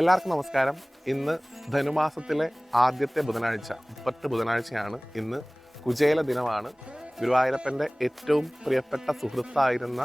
എല്ലാവർക്കും നമസ്കാരം. ഇന്ന് ധനുമാസത്തിലെ ആദ്യത്തെ ബുധനാഴ്ച മുപ്പത്ത് ബുധനാഴ്ചയാണ് ഇന്ന് കുചേല ദിനമാണ്. ഗുരുവായൂരപ്പന്റെ ഏറ്റവും പ്രിയപ്പെട്ട സുഹൃത്തായിരുന്ന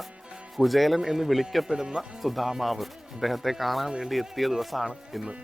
കുചേലൻ എന്ന് വിളിക്കപ്പെടുന്ന സുധാമാവ് അദ്ദേഹത്തെ കാണാൻ വേണ്ടി എത്തിയ ദിവസമാണ് ഇന്ന്.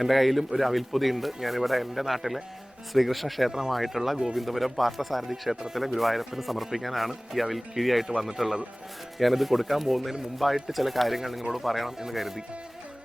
എന്റെ കയ്യിലും ഒരു അവിൽപ്പൊതിയുണ്ട് ഞാനിവിടെ എന്റെ നാട്ടിലെ ശ്രീകൃഷ്ണ ക്ഷേത്രമായിട്ടുള്ള ഗോവിന്ദപുരം പാർത്ഥസാരഥി ക്ഷേത്രത്തിലെ ഗുരുവായൂരപ്പന് സമർപ്പിക്കാനാണ് ഈ അവിൽ കിഴിയായിട്ട് വന്നിട്ടുള്ളത്. ഞാനിത് കൊടുക്കാൻ പോകുന്നതിന് മുമ്പായിട്ട് ചില കാര്യങ്ങൾ നിങ്ങളോട് പറയണം എന്ന് കരുതി.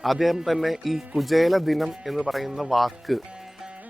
ആദ്യം തന്നെ ഈ കുചേല ദിനം എന്ന് പറയുന്ന വാക്ക്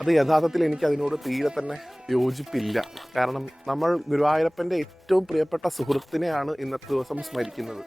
അത് യഥാർത്ഥത്തിൽ എനിക്ക് അതിനോട് തീരെ തന്നെ യോജിപ്പില്ല. കാരണം നമ്മൾ ഗുരുവായൂരപ്പന്റെ ഏറ്റവും പ്രിയപ്പെട്ട സുഹൃത്തിനെയാണ് ഇന്നത്തെ ദിവസം സ്മരിക്കുന്നത്.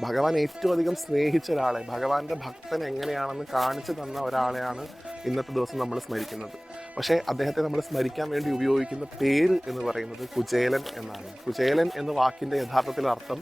ഭഗവാൻ ഏറ്റവും അധികം സ്നേഹിച്ച ഒരാളെ ഭഗവാന്റെ ഭക്തൻ എങ്ങനെയാണെന്ന് കാണിച്ചു തന്ന ഒരാളെയാണ് ഇന്നത്തെ ദിവസം നമ്മൾ സ്മരിക്കുന്നത്. പക്ഷേ അദ്ദേഹത്തെ നമ്മൾ സ്മരിക്കാൻ വേണ്ടി ഉപയോഗിക്കുന്ന പേര് എന്ന് പറയുന്നത് കുചേലൻ എന്നാണ്. കുചേലൻ എന്ന വാക്കിന്റെ യഥാർത്ഥത്തിൽ അർത്ഥം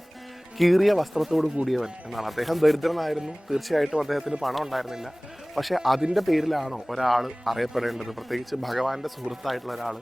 കീറിയ വസ്ത്രത്തോട് കൂടിയവൻ എന്നാണ്. അദ്ദേഹം ദരിദ്രനായിരുന്നു. തീർച്ചയായിട്ടും അദ്ദേഹത്തിന് പണം ഉണ്ടായിരുന്നില്ല പക്ഷേ അതിന്റെ പേരിലാണോ ഒരാൾ അറിയപ്പെടേണ്ടത്? പ്രത്യേകിച്ച് ഭഗവാന്റെ സുഹൃത്തായിട്ടുള്ള ഒരാൾ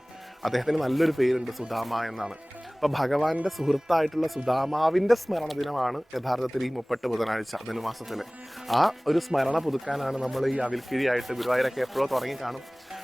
അദ്ദേഹത്തിന് നല്ലൊരു പേരുണ്ട് സുധാമ എന്നാണ്. അപ്പോൾ ഭഗവാന്റെ സുഹൃത്തായിട്ടുള്ള സുധാമാവിന്റെ സ്മരണ ദിനമാണ് യഥാർത്ഥത്തിൽ ഈ മുപ്പട്ട് ബുധനാഴ്ച ധനുമാസത്തിലെ. ആ ഒരു സ്മരണ പുതുക്കാനാണ് നമ്മൾ ഈ അവിൽക്കിഴിയായിട്ട് ഗുരുവായൂരൊക്കെ എപ്പോഴോ തുടങ്ങി കാണും.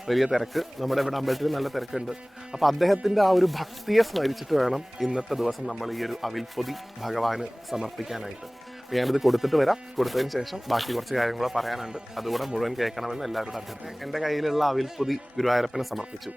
വലിയ തിരക്ക്. നമ്മുടെ ഇവിടെ അമ്പലത്തിൽ നല്ല തിരക്കുണ്ട്. അപ്പോൾ അദ്ദേഹത്തിന്റെ ആ ഒരു ഭക്തിയെ സ്മരിച്ചിട്ട് വേണം ഇന്നത്തെ ദിവസം നമ്മൾ ഈ ഒരു അവിൽപ്പൊതി ഭഗവാന് സമർപ്പിക്കാനായിട്ട്. ഞാനിത് കൊടുത്തിട്ട് വരാം. കൊടുത്തതിന് ശേഷം ബാക്കി കുറച്ച് കാര്യങ്ങളോ പറയാനുണ്ട്. അതുകൂടെ മുഴുവൻ കേൾക്കണമെന്ന് എല്ലാവരോടും അഭ്യർത്ഥിക്കും എന്റെ കയ്യിലുള്ള അവിൽപ്പൊതി ഗുരുവായൂരപ്പനെ സമർപ്പിച്ചു.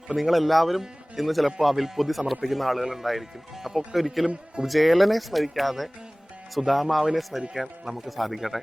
അപ്പോൾ നിങ്ങളെല്ലാവരും ഇന്ന് ചിലപ്പോൾ അവിൽപ്പൊതി സമർപ്പിക്കുന്ന ആളുകൾ ഉണ്ടായിരിക്കും. അപ്പോൾ ഒക്കെ ഒരിക്കലും കുചേലനെ സ്മരിക്കാതെ സുധാമാവിനെ സ്മരിക്കാൻ നമുക്ക് സാധിക്കട്ടെ.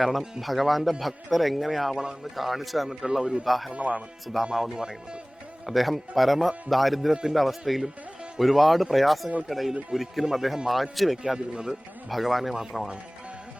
കാരണം ഭഗവാന്റെ ഭക്തർ എങ്ങനെയാവണമെന്ന് കാണിച്ചു തന്നിട്ടുള്ള ഒരു ഉദാഹരണമാണ് സുധാമാവ് എന്ന് പറയുന്നത്. അദ്ദേഹം പരമ ദാരിദ്ര്യത്തിന്റെ അവസ്ഥയിലും ഒരുപാട് പ്രയാസങ്ങൾക്കിടയിലും ഒരിക്കലും അദ്ദേഹം മാറ്റി വെക്കാതിരുന്നത് ഭഗവാനെ മാത്രമാണ്.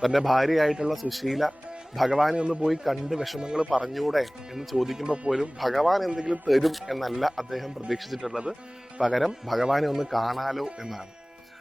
തന്റെ ഭാര്യയായിട്ടുള്ള സുശീല ഭഗവാനെ ഒന്ന് പോയി കണ്ട് വിഷമങ്ങൾ പറഞ്ഞൂടെ എന്ന് ചോദിക്കുമ്പോൾ പോലും ഭഗവാൻ എന്തെങ്കിലും തരും എന്നല്ല അദ്ദേഹം പ്രതീക്ഷിച്ചിട്ടുള്ളത്. പകരം ഭഗവാനെ ഒന്ന് കാണാലോ എന്നാണ്.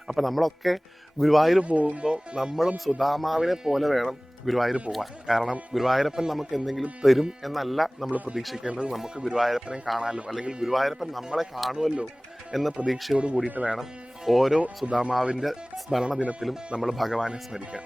അപ്പം നമ്മളൊക്കെ ഗുരുവായൂർ പോകുമ്പോൾ നമ്മളും സുധാമാവിനെ പോലെ വേണം ഗുരുവായൂർ പോകാൻ കാരണം ഗുരുവായൂരപ്പൻ നമുക്ക് എന്തെങ്കിലും തരും എന്നല്ല നമ്മൾ പ്രതീക്ഷിക്കേണ്ടത്. നമുക്ക് ഗുരുവായൂരപ്പനെ കാണാമല്ലോ. അല്ലെങ്കിൽ ഗുരുവായൂരപ്പൻ നമ്മളെ കാണുമല്ലോ എന്ന പ്രതീക്ഷയോട് കൂടിയിട്ട് വേണം ഓരോ സുധാമാവിന്റെ സ്മരണ ദിനത്തിലും നമ്മൾ ഭഗവാനെ സ്മരിക്കാൻ.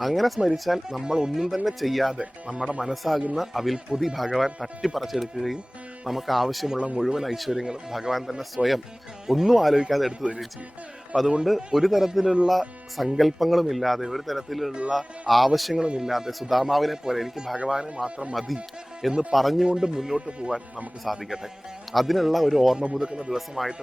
അങ്ങനെ സ്മരിച്ചാൽ നമ്മൾ ഒന്നും തന്നെ ചെയ്യാതെ നമ്മുടെ മനസ്സാകുന്ന അവിൽപുതി ഭഗവാൻ തട്ടിപ്പറച്ചെടുക്കുകയും നമുക്ക് ആവശ്യമുള്ള മുഴുവൻ ഐശ്വര്യങ്ങളും ഭഗവാൻ തന്നെ സ്വയം ഒന്നും ആലോചിക്കാതെ എടുത്തു തരികയും ചെയ്യും. അതുകൊണ്ട് ഒരു തരത്തിലുള്ള സങ്കല്പങ്ങളും ഇല്ലാതെ ഒരു തരത്തിലുള്ള ആവശ്യങ്ങളും ഇല്ലാതെ സുധാമാവിനെ പോലെ എനിക്ക് ഭഗവാനെ മാത്രം മതി എന്ന് പറഞ്ഞുകൊണ്ട് മുന്നോട്ട് പോകാൻ നമുക്ക് സാധിക്കട്ടെ. അതിനുള്ള ഒരു ഓർമ്മ പുതുക്കുന്ന ദിവസമായിട്ട്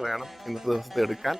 വേണം ഇന്നത്തെ ദിവസത്തെ എടുക്കാൻ.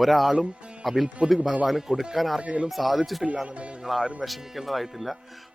ഒരാളും അവിൽപ്പൊതി ഭഗവാന് കൊടുക്കാൻ ആർക്കെങ്കിലും സാധിച്ചിട്ടില്ല എന്നുണ്ടെങ്കിൽ നിങ്ങൾ ആരും വിഷമിക്കേണ്ടതായിട്ടില്ല.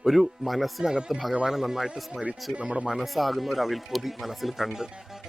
ഒരു മനസ്സിനകത്ത് ഭഗവാനെ നന്നായിട്ട് സ്മരിച്ച് നമ്മുടെ മനസ്സാകുന്ന ഒരു അവിൽപ്പൊതി മനസ്സിൽ കണ്ട്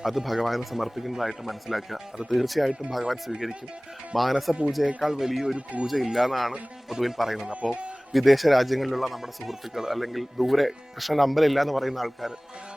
അത് ഭഗവാന് സമർപ്പിക്കുന്നതായിട്ട് മനസ്സിലാക്കുക. അത് തീർച്ചയായിട്ടും ഭഗവാൻ സ്വീകരിക്കും. മാനസ പൂജയേക്കാൾ വലിയൊരു പൂജ ഇല്ല എന്നാണ് പൊതുവിൽ പറയുന്നത്. അപ്പോൾ വിദേശ രാജ്യങ്ങളിലുള്ള നമ്മുടെ സുഹൃത്തുക്കൾ അല്ലെങ്കിൽ ദൂരെ കൃഷ്ണൻ അമ്പലമില്ല എന്ന് പറയുന്ന ആൾക്കാർ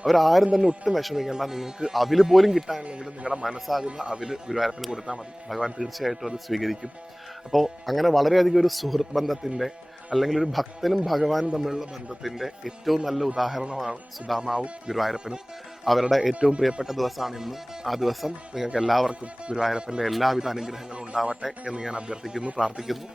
അവരാരും തന്നെ ഒട്ടും വിഷമിക്കേണ്ട. നിങ്ങൾക്ക് അവിൽ പോലും കിട്ടാനില്ലെങ്കിൽ നിങ്ങളുടെ മനസ്സാകുന്ന അവിൽ ഗുരുവായൂരപ്പന് കൊടുത്താൽ മതി. ഭഗവാൻ തീർച്ചയായിട്ടും അത് സ്വീകരിക്കും. അപ്പോൾ അങ്ങനെ വളരെയധികം ഒരു സുഹൃത്ത് ബന്ധത്തിന്റെ അല്ലെങ്കിൽ ഒരു ഭക്തനും ഭഗവാനും തമ്മിലുള്ള ബന്ധത്തിന്റെ ഏറ്റവും നല്ല ഉദാഹരണമാണ് സുധാമാവും ഗുരുവായൂരപ്പനും. അവരുടെ ഏറ്റവും പ്രിയപ്പെട്ട ദിവസമാണ് ഇന്ന്. ആ ദിവസം നിങ്ങൾക്ക് എല്ലാവർക്കും ഗുരുവായൂരപ്പന്റെ എല്ലാവിധ അനുഗ്രഹങ്ങളും ഉണ്ടാവട്ടെ എന്ന് ഞാൻ അഭ്യർത്ഥിക്കുന്നു പ്രാർത്ഥിക്കുന്നു.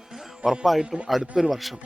ഉറപ്പായിട്ടും അടുത്തൊരു വർഷം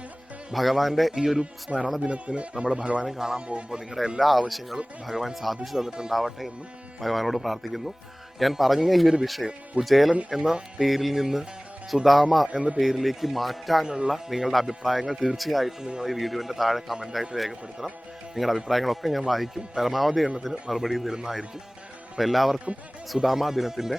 ഭഗവാന്റെ ഈ ഒരു സ്മരണ ദിനത്തിന് നമ്മൾ ഭഗവാനെ കാണാൻ പോകുമ്പോൾ നിങ്ങളുടെ എല്ലാ ആവശ്യങ്ങളും ഭഗവാൻ സാധിച്ചു തന്നിട്ടുണ്ടാവട്ടെ എന്നും ഭഗവാനോട് പ്രാർത്ഥിക്കുന്നു. ഞാൻ പറഞ്ഞ ഈ ഒരു വിഷയം കുചേലൻ എന്ന പേരിൽ നിന്ന് സുദാമ എന്ന പേരിലേക്ക് മാറ്റാനുള്ള നിങ്ങളുടെ അഭിപ്രായങ്ങൾ തീർച്ചയായിട്ടും നിങ്ങൾ ഈ വീഡിയോന്റെ താഴെ കമന്റായിട്ട് രേഖപ്പെടുത്തണം. നിങ്ങളുടെ അഭിപ്രായങ്ങളൊക്കെ ഞാൻ വായിക്കും. പരമാവധി എണ്ണത്തിന് മറുപടിയും തരുന്നതായിരിക്കും. അപ്പോൾ എല്ലാവർക്കും സുദാമ ദിനത്തിന്റെ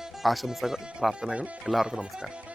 ആശംസകൾ പ്രാർത്ഥനകൾ. എല്ലാവർക്കും നമസ്കാരം.